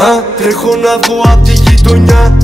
Α, τρέχω να βγω απ' τη γειτονιά.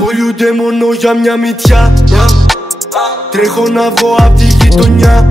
Πολιούνται μόνο για μια μυτιά. Τρέχω να βγω απ' τη γειτονιά.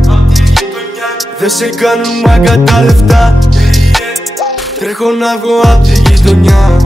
Δεν σε κάνουν μάγκα τα λεφτά. Τρέχω να βγω απ' τη γειτονιά.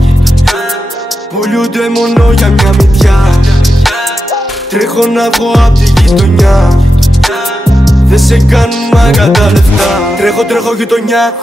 Πολιούνται μόνο για μια μυτιά. Τρέχω να βγω απ' τη γειτονιά. Δεν σε κάνουν μάγκα τα λεφτά Τρέχω τρέχω γειτονιά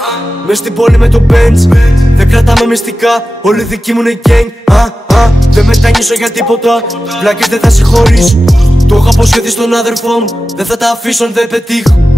Μες στην πόλη με το Benz Δεν κρατάμε μυστικά Όλοι δικοί μου είναι gang. Α, α, Δεν μετανιώσω για τίποτα Πλάκες δεν θα συγχωρήσω Το έχω αποσχεθεί στον αδερφό μου Δεν θα τα αφήσω αν δεν πετύχω.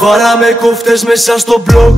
Βαράμε κοφτές μέσα στο blog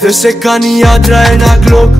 Δεν σε κάνει άντρα ένα γκλοκ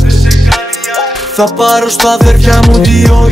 Θα πάρω στα αδέρφια μου δύο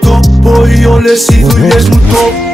Το μπορεί όλες οι δουλειές μου το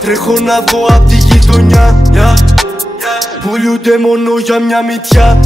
Τρέχω να βγω απ' τη γειτονιά Πουλιούνται μόνο για μια μυτιά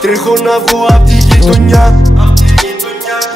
Τρέχω να βγω απ' τη γειτονιά.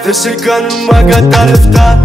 Δεν σε κάνουν μάγκα τα λεφτά.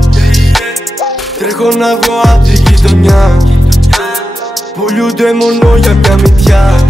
Τρέχω να βγω απ' τη γειτονιά. Πουλιούνται μόνο για μια μυτιά.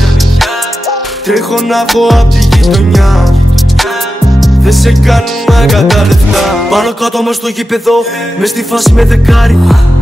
Τρέχω να βγω απ' τη γειτονιά. Δεν σε κάνουν μάγκα τα λεφτά. Πάνω κάτω μες στο γήπεδο Μες στη φάση με δεκάρι.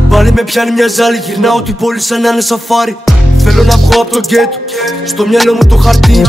Πάλι με πιάνει μια ζάλη, γυρνάω την πόλη σαν να είναι σαφάρι. Θέλω να βγω από το γκέτο, στο μυαλό μου το χαρτί.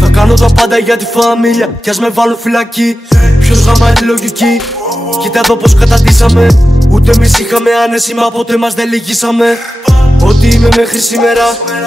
Θα κάνω τα πάντα για τη φαμίλια, κι ας με βάλω φυλακή. Ποιος γαμάει τη λογική, κοίτα εδώ πως καταντήσαμε. Ούτε εμείς είχαμε άνεση, μα ποτέ μας δεν λυγίσαμε. Ό,τι είμαι μέχρι σήμερα,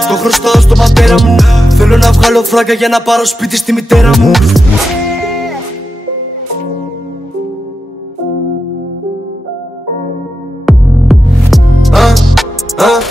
το χρωστάω στον πατέρα μου. Θέλω να βγάλω φράγκα για να πάρω σπίτι στη μητέρα μου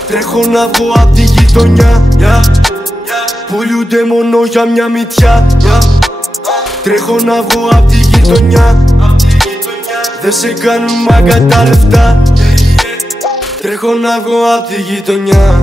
Τρέχω να βγω απ' τη γειτονιά Πουλιούνται μόνο για μια μυτιά Τρέχω να βγω απ' τη γειτονιά Δεν σε κάνουν μάγκα τα λεφτά. Τρέχω να βγω απ' τη γειτονιά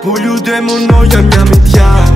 Πουλιούνται μόνο για μια μυτιά.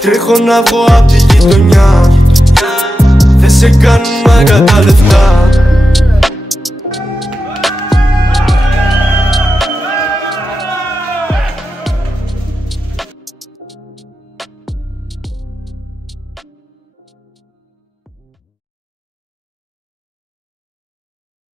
Τρέχω να βγω απ' τη γειτονιά Δεν σε κάνουν μάγκα τα λεφτά